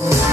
Oh.